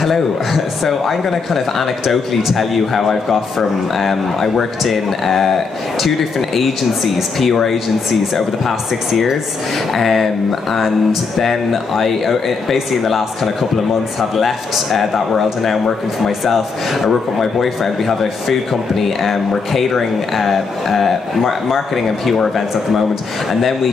hello. So I'm going to kind of anecdotally tell you how I've got from. Um, I worked in uh, two different agencies, PR agencies, over the past six years, um, and then I basically in the last kind of couple of months have left uh, that world, and now I'm working for myself. I work with my boyfriend. We have a food company. Um, we're catering, uh, uh, mar- marketing, and PR events at the moment, and then we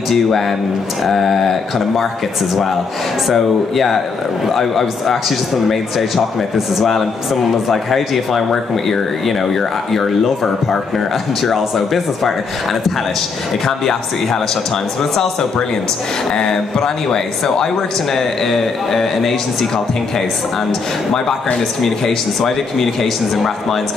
do um, uh, kind of markets as well. So yeah, I, I was actually just on the main stage talking about this as well, and someone was like, "How do you find working with your, you know, your your lover partner and you're also business partner?" And it's hellish. It can be absolutely hellish at times, but it's also brilliant. Um, but anyway, so I worked in a, a, a, an agency called Thinkhouse, and my background is communications. So I did communications in Rathmines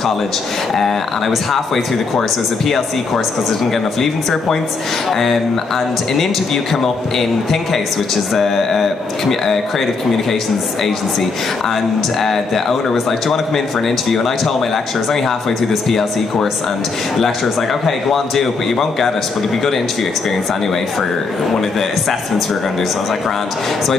College, uh, and I was halfway through the course. It was a PLC course because I didn't get enough leaving cert points, um, and an interview came up in Thinkhouse, which is a, a, a creative communications agency, and uh, the owner was like, "Do you want to come in for an interview?" And I told my lecturer, I was only halfway through this PLC course, and the lecturer was like, "Okay, go on, do it, but you won't get it, but it'll be good interview experience anyway for one of the assessments we were going to do." So I was like, "Grand." So I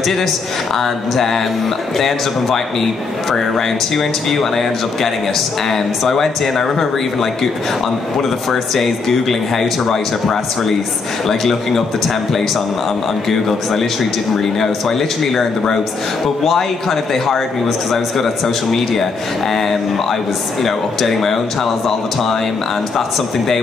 did it, and um, they ended up inviting me for a round two interview, and I ended up getting it. Um, so I went in. I remember even like on one of the first days googling how to write a press release, like looking up the template on, on, on Google because I literally didn't really know. So I literally learned the ropes. But why kind of they hired me was because I was good at social media. Um, I was you know updating my own channels all the time, and that's something they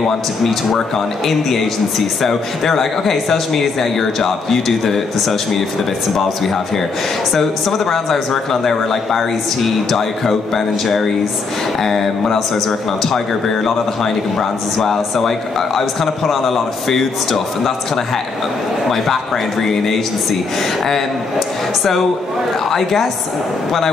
wanted me to work on in the agency. So they were like, okay, social media is now your job. You do the, the social media for the bits and bobs we have here. So some of the brands I was working on there were like Barry's Tea, Diet Coke, Ben and Jerry's. Um, what else I was working on? Tiger Beer, a lot of the Heineken brands as well. So I, I was kind of put on a lot of food stuff, and that's kind of ha- my background really in agency. Um, so I guess when I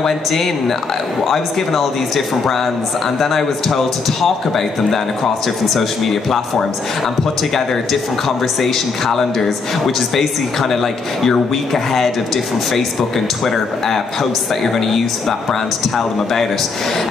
went in, I, was given all these different brands, and then I was told to talk about them then across different social media platforms and put together different conversation calendars, which is basically kind of like your week ahead of different Facebook and Twitter uh, posts that you're going to use for that brand to tell them about it.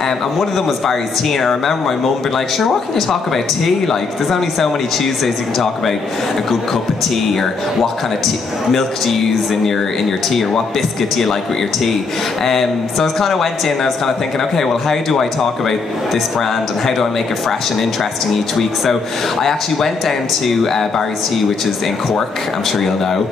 Um, and one of them was Barry's tea, and I remember my mum being like, "Sure, what can you talk about tea? Like, there's only so many Tuesdays you can talk about a good cup of tea, or what kind of tea, milk do you use in your in your tea, or what biscuit do you like with your tea?" Um, so I kind of went in, I was kind of thinking, okay, well, how do I talk about this brand, and how do I make it fresh and interesting each week? So I actually went down to uh, Barry's Tea, which is in Cork. I'm sure you'll know.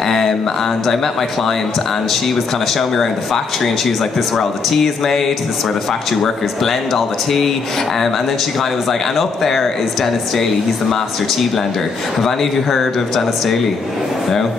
Um, and I met my client, and she was kind of showing me around the factory, and she was like, "This is where all the tea is made. This is where the factory workers blend all the tea." Um, and then she kind of was like, "And up there is Dennis Daly. He's the master tea blender. Have any of you heard of Dennis Daly? No.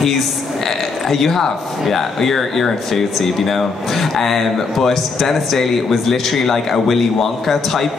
He's you have, yeah. You're you're in food, so you know. Um, but Dennis Daly was literally like a Willy Wonka type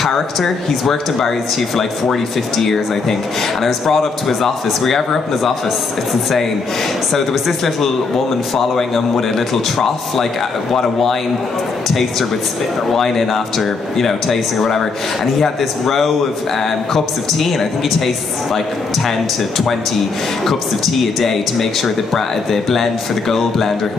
character. He's worked in Barry's Tea for like 40, 50 years, I think. And I was brought up to his office. Were you ever up in his office? It's insane. So there was this little woman following him with a little trough, like uh, what a wine taster would spit their wine in after, you know, tasting or whatever. And he had this row of um, cups of tea, and I think he tastes like 10 to 20 cups of tea a day to make sure the, the blend for the gold blender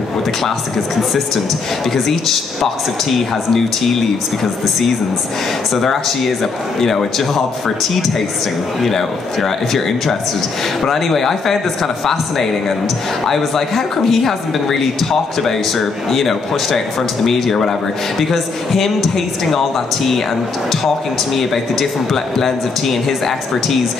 with the classic is consistent. Because each box of tea has new tea leaves because of the seasons. So there actually is a, you know, a job for tea tasting, you know, if you're, if you're interested. But anyway, I found this kind of fascinating, and I was like, how come he hasn't been really talked about or, you know, pushed out in front of the media or whatever? Because him tasting all that tea and talking to me about the different bl- blends of tea and his expertise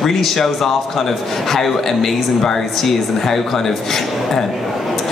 really shows off kind of how amazing Barry's tea is and how kind of.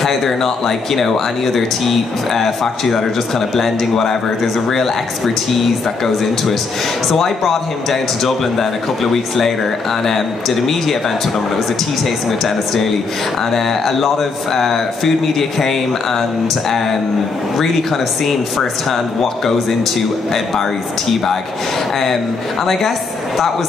How they're not like you know any other tea uh, factory that are just kind of blending whatever. There's a real expertise that goes into it. So I brought him down to Dublin then a couple of weeks later and um, did a media event with him. And it was a tea tasting with Dennis Daly, and uh, a lot of uh, food media came and um, really kind of seen firsthand what goes into Barry's tea bag. Um, and I guess that was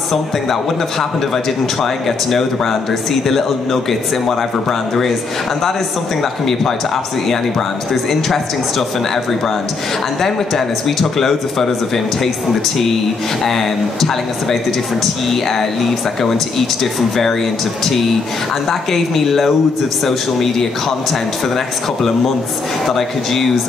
something that wouldn't have happened if I didn't try and get to know the brand or see the little nuggets in whatever brand there is. And that is something that can be applied to absolutely any brand. There's interesting stuff in every brand. And then with Dennis, we took loads of photos of him tasting the tea, um, telling us about the different tea uh, leaves that go into each different variant of tea. And that gave me loads of social media content for the next couple of months that I could use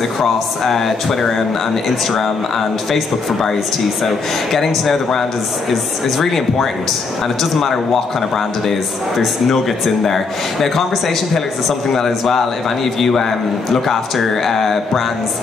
across uh, Twitter and, and Instagram and Facebook for Barry's Tea. So getting to know the brand is, is is, really important. And it doesn't matter what kind of brand it is, there's nuggets in there. Now, conversation pillars is something that as well, if any of you um, look after uh, brands,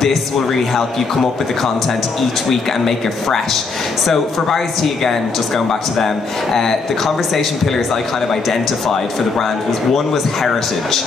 this will really help you come up with the content each week and make it fresh. So for Barry's Tea again, just going back to them, uh, the conversation pillars I kind of identified for the brand was one was heritage,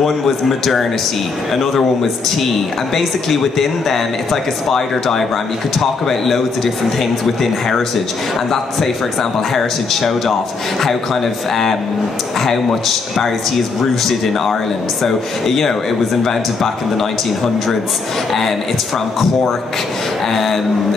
one was modernity, another one was tea, and basically within them it's like a spider diagram. You could talk about loads of different things within heritage, and that say for example Heritage showed off how kind of um, how much Barry's tea is rooted in Ireland. So you know it was invented back in the 1900s and um, it's from Cork and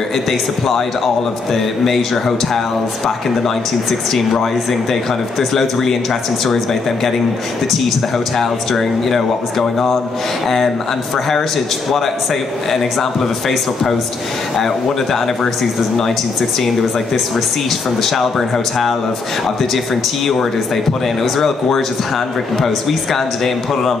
they supplied all of the major hotels back in the 1916 rising. They kind of there's loads of really interesting stories about them getting the tea to the hotels during you know what was going on. Um, and for Heritage what I say an example of a Facebook post uh, one of the anniversaries is 1916 there was like this receipt from the Shelburne Hotel of, of the different tea orders they put in. It was a real gorgeous handwritten post. We scanned it in, put it on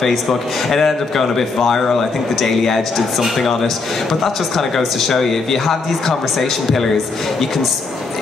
Facebook. It ended up going a bit viral. I think the Daily Edge did something on it. But that just kind of goes to show you, if you have these conversation pillars, you can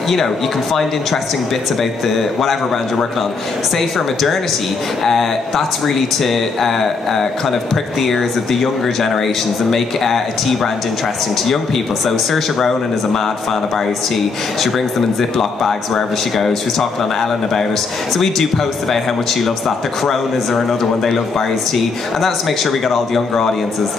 you know, you can find interesting bits about the whatever brand you're working on. Say for modernity, uh, that's really to uh, uh, kind of prick the ears of the younger generations and make uh, a tea brand interesting to young people. So Saoirse Ronan is a mad fan of Barry's tea. She brings them in Ziploc bags wherever she goes. She was talking on Ellen about it. So we do post about how much she loves that. The Coronas are another one. They love Barry's tea, and that's to make sure we got all the younger audiences.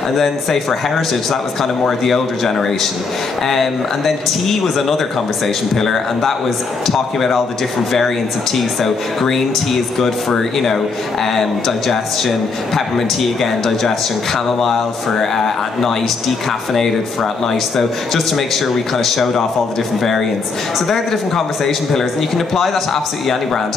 And then say for heritage, that was kind of more the older generation. Um, and then tea was another conversation pillar, and that was talking about all the different variants of tea. So green tea is good for you know um, digestion, peppermint tea again digestion, chamomile for uh, at night, decaffeinated for at night. So just to make sure we kind of showed off all the different variants. So they're the different conversation pillars, and you can apply that to absolutely any brand.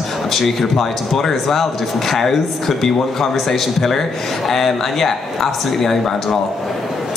I'm sure you could apply it to butter as well. The different cows could be one conversation pillar, um, and yeah, absolutely any brand at all.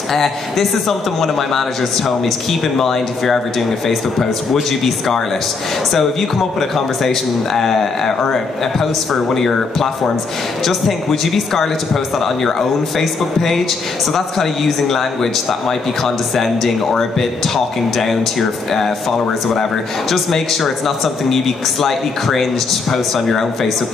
Uh, this is something one of my managers told me to keep in mind if you're ever doing a Facebook post. Would you be Scarlet? So if you come up with a conversation uh, uh, or a, a, post for one of your platforms, just think, would you be Scarlet to post that on your own Facebook page? So that's kind of using language that might be condescending or a bit talking down to your uh, followers or whatever. Just make sure it's not something you'd be slightly cringed to post on your own Facebook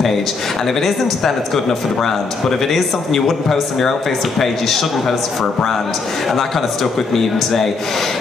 page. And if it isn't, then it's good enough for the brand. But if it is something you wouldn't post on your own Facebook page, you shouldn't post it for a brand and that kind of stuck with me even today.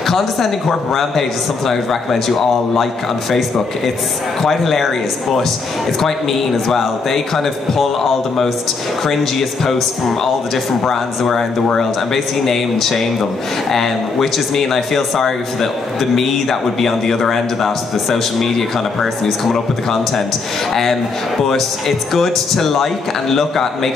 Condescending corporate brand page is something I would recommend you all like on Facebook. It's quite hilarious, but it's quite mean as well. They kind of pull all the most cringiest posts from all the different brands around the world and basically name and shame them, um, which is me, and I feel sorry for the, the me that would be on the other end of that, the social media kind of person who's coming up with the content. Um, but it's good to like and look at and make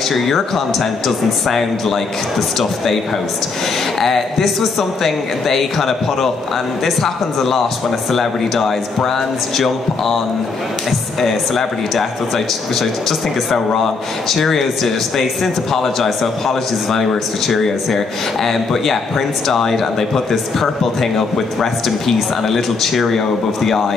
sure your content doesn't sound like the stuff they post. Uh, this was something they kind of put up, and this happens a lot when a celebrity dies. Brands jump on a, a celebrity death, which I, which I just think is so wrong. Cheerios did it. They since apologised, so apologies if any works for Cheerios here. Um, but yeah, Prince died, and they put this purple thing up with rest in peace and a little Cheerio above the eye,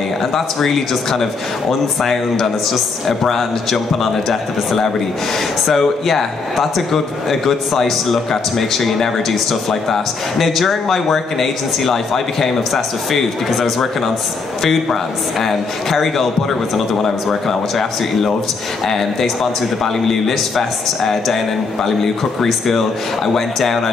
and that's really just kind of unsound, and it's just a brand jumping on a death of a celebrity. So yeah, that's a good a good site to look at to make sure you never do stuff like that. Now, during my work in agency life, I became obsessed with food because I was working on food brands. Um, Kerrygold Butter was another one I was working on, which I absolutely loved. Um, they sponsored the Ballymaloe Lit Fest uh, down in Ballymaloe Cookery School. I went down, I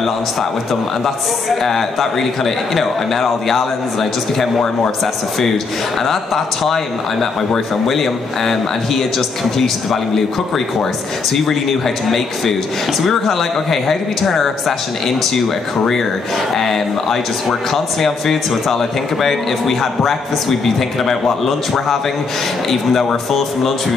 launched that with them, and that's uh, that really kind of, you know, I met all the Allens, and I just became more and more obsessed with food. And at that time, I met my boyfriend William, um, and he had just completed the Ballymaloe Cookery course, so he really knew how to make food. So we were kind of like, okay, how do we turn our obsession into a career? Um, I just work constantly on food, so it's all I think about. If we had breakfast, be thinking about what lunch we're having. Even though we're full from lunch, we'd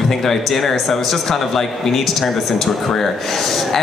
be thinking about dinner. So it's just kind of like, we need to turn this into a career. Um,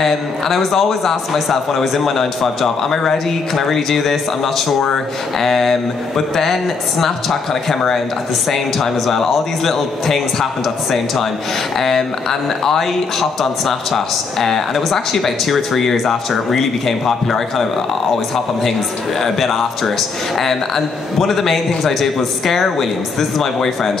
and I was always asking myself when I was in my 9 to 5 job, am I ready? Can I really do this? I'm not sure. Um, but then Snapchat kind of came around at the same time as well. All these little things happened at the same time. Um, and I hopped on Snapchat, uh, and it was actually about two or three years after it really became popular. I kind of always hop on things a bit after it. Um, and one of the main things I did was scare Williams. This is my boyfriend.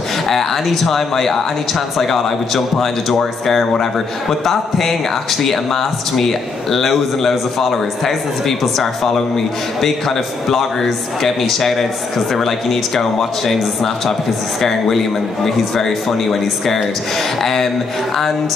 Uh, anytime I, uh, any chance I got, I would jump behind a door, scare him, whatever. But that thing actually amassed me loads and loads of followers. Thousands of people start following me. Big kind of bloggers get me shout outs because they were like, you need to go and watch James's Snapchat because he's scaring William and he's very funny when he's scared. Um, and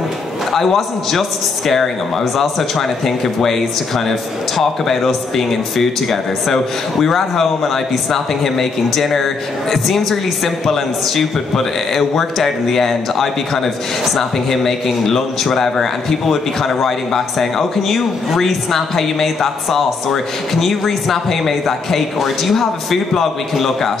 I wasn't just scaring him, I was also trying to think of ways to kind of talk about us being in food together. So we were at home and I'd be snapping him making dinner. It seems really simple and stupid, but it worked out in the end. I'd be kind of snapping him making lunch or whatever, and people would be kind of writing back saying, Oh, can you re snap how you made that sauce? Or can you re snap how you made that cake? Or do you have a food blog we can look at?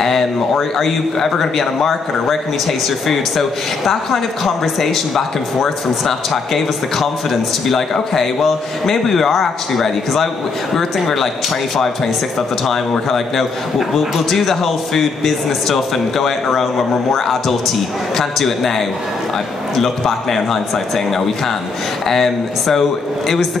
Um, or are you ever going to be at a market? Or where can we taste your food? So that kind of conversation back and forth from Snapchat gave us the confidence to be like, okay, well, maybe we are actually ready. Because I, we were thinking we were like 25, 26 at the time, and we're kind of like, no, we'll, we'll, we'll do the whole food business stuff and go out on our own when we're more adulty. Can't do it now. I look back now in hindsight saying, no, we can. Um, so it was the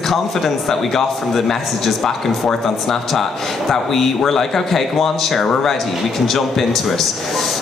confidence that we got from the messages back and forth on Snapchat that we were like, okay, go on, share, we're ready, we can jump into it.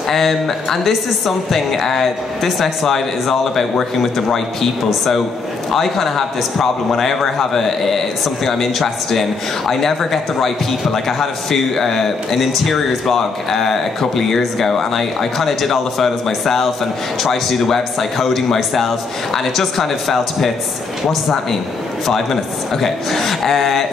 Um, and this is something, uh, this next slide is all about working with the right people. So I kind of have this problem whenever I ever have a, something I'm interested in. I never get the right people. Like I had a food, uh, an interiors blog uh, a couple of years ago, and I, I kind of did all the photos myself and tried to do the website coding myself, and it just kind of fell to bits. What does that mean? Five minutes. Okay. Uh,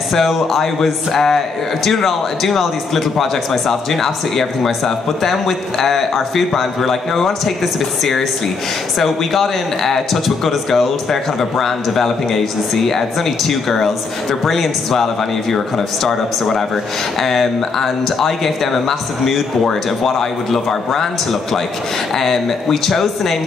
so I was uh, doing all doing all these little projects myself, doing absolutely everything myself. But then with uh, our food brand, we were like, no, we want to take this a bit seriously. So we got in uh, touch with Good as Gold. They're kind of a brand developing agency. Uh, there's only two girls. They're brilliant as well. If any of you are kind of startups or whatever. Um, and I gave them a massive mood board of what I would love our brand to look like. Um, we chose the name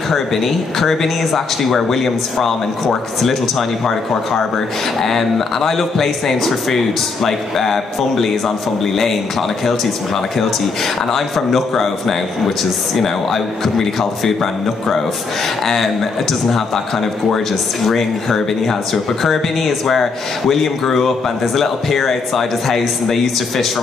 Currabinny. Currabinny is actually where William's from in Cork. It's a little tiny part of Cork Harbour. Um, and I love place names for food, like uh, Fumbally is on Fumbally Lane, Clonakilty is from Clonakilty, and I'm from Nookgrove now, which is, you know, I couldn't really call the food brand Nookgrove. Um, it doesn't have that kind of gorgeous ring Currabinny has to it, but Currabinny is where William grew up, and there's a little pier outside his house, and they used to fish for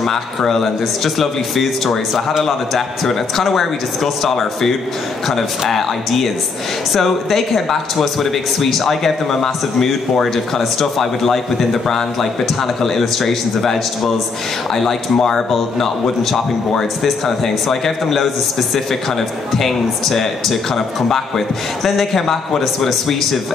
mackerel, and there's just lovely food stories, so I had a lot of depth to it. It's kind of where we discussed all our food kind of uh, ideas. So they came back to us with a big suite. I gave them a massive mood board of kind kind of stuff I would like within the brand, like botanical illustrations of vegetables. I liked marble, not wooden chopping boards, this kind of thing. So I gave them loads of specific kind of things to, to kind of come back with. Then they came back with us with a suite of uh,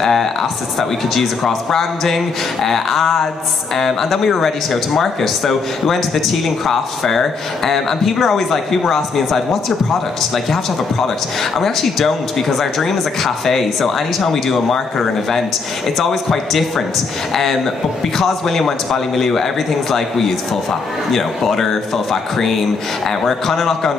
assets that we could use across branding, uh, ads, um, and then we were ready to go to market. So we went to the Teeling Craft Fair, um, and people are always like, people were asking me inside, what's your product? Like, you have to have a product. And we actually don't because our dream is a cafe. So anytime we do a market or an event, it's always quite different um, but because William went to Ballymaloe, everything's like we use full fat, you know, butter, full fat cream. Uh, we're kind of not going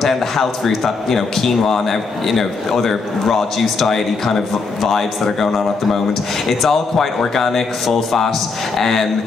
down the health route that, you know, quinoa and, you know, other raw juice diety kind of vibes that are going on at the moment. It's all quite organic, full fat. Um,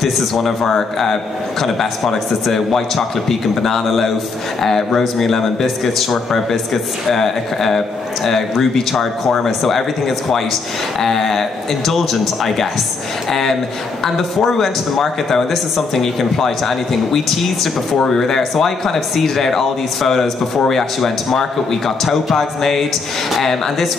this is one of our uh, kind of best products. It's a white chocolate pecan banana loaf, uh, rosemary lemon biscuits, shortbread biscuits, uh, uh, ruby charred korma. So everything is quite uh, indulgent, I guess. Um, and before we went to the market, though, and this is something you can apply to anything, we teased it before we were there. So I kind of seeded out all these photos before we actually went to market. We got tote bags made, um, and this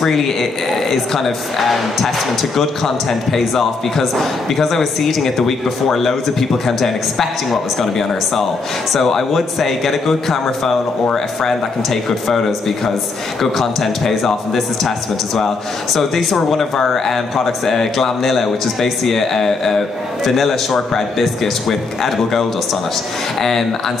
really is kind of um, testament to good content pays off because because I was seeding it the week before loads of people came down expecting what was going to be on our stall. So I would say get a good camera phone or a friend that can take good photos because good content pays off, and this is testament as well. So these were one of our um, products, uh, Glamnilla, which is basically a, a, a, vanilla shortbread biscuit with edible gold dust on it. Um, and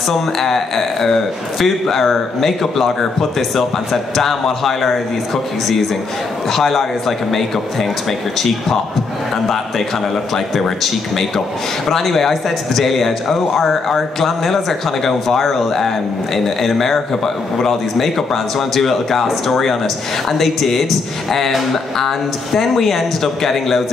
some uh, uh, food or makeup blogger put this up and said, damn, what highlighter are these cookies using? Highlighter is like a makeup thing to make your cheek pop, and that they kind of looked like they were cheek makeup. But anyway, I said to the Daily Edge, oh, our, our Glamnillas are kind of going viral um, in, in America but with all these makeup brands. Do you want to do a little gas story on it? And they did. Um, and then we ended up getting loads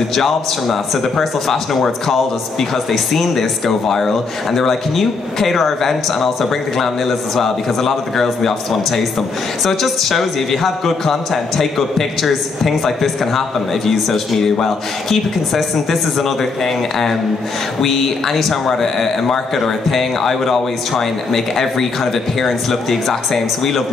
of jobs from that. So the Personal Fashion Awards called us because they seen this go viral and they were like, can you cater our event and also bring the Glamnillas as well because a lot of the girls in the office want to taste them. So it just shows you if you have good content, take good pictures, things like this can happen if you use social media well. Keep it consistent. This is another thing. Um, we, anytime we're at a, a market or a thing, I would always try and make every kind of appearance look the exact same. So we love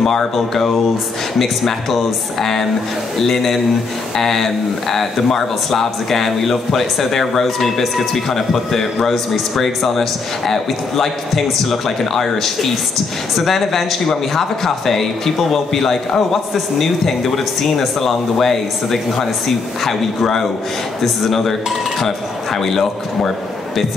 marble, golds, mixed metals, um, linen, um, uh, the marble slabs again. We love putting. So they're rosemary biscuits. We kind of put the rosemary sprigs on it. Uh, we like things to look like an Irish feast. So then eventually, when we have a cafe, people won't be like, "Oh, what's this new thing?" They would have seen us along the way, so they can kind of see how we grow. This is another kind of how we look more bits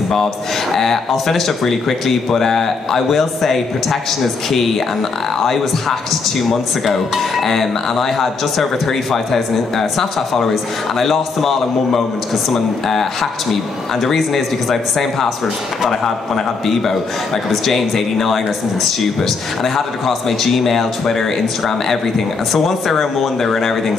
and bobs. Uh, I'll finish up really quickly, but uh, I will say protection is key. And I was hacked two months ago, um, and I had just over 35,000 uh, Snapchat followers, and I lost them all in one moment because someone uh, hacked me. And the reason is because I had the same password that I had when I had Bebo, like it was James89 or something stupid, and I had it across my Gmail, Twitter, Instagram, everything. And so once they were in one, they were in everything.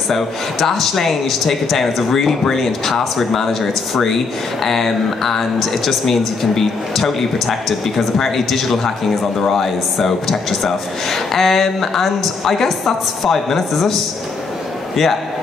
So Dashlane, you should take it down. It's a really brilliant password manager. It's free, um, and it just means you can be totally protected because apparently digital hacking is on the rise, so protect yourself. Um, and I guess that's five minutes, is it? Yeah.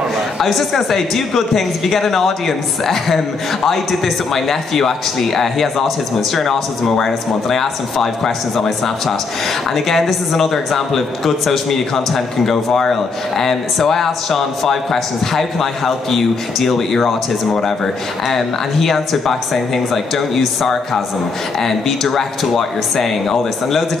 I was just going to say, do good things. If you get an audience, um, I did this with my nephew actually. Uh, he has autism. It's during Autism Awareness Month, and I asked him five questions on my Snapchat. And again, this is another example of good social media content can go viral. Um, so I asked Sean five questions. How can I help you deal with your autism or whatever? Um, and he answered back saying things like, don't use sarcasm and be direct to what you're saying. All this, and loads of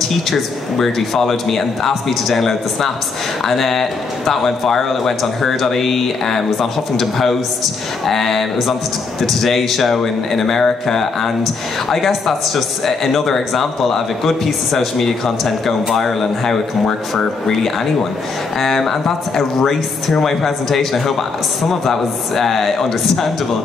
teachers weirdly followed me and asked me to download the snaps, and uh, that went viral. It went on her.ie, um, it was on Huffington Post, um, it was on the Today Show in, in America, and I guess that's just another example of a good piece of social media content going viral and how it can work for really anyone. Um, and that's a race through my presentation. I hope some of that was uh, understandable.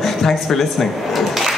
Thanks for listening.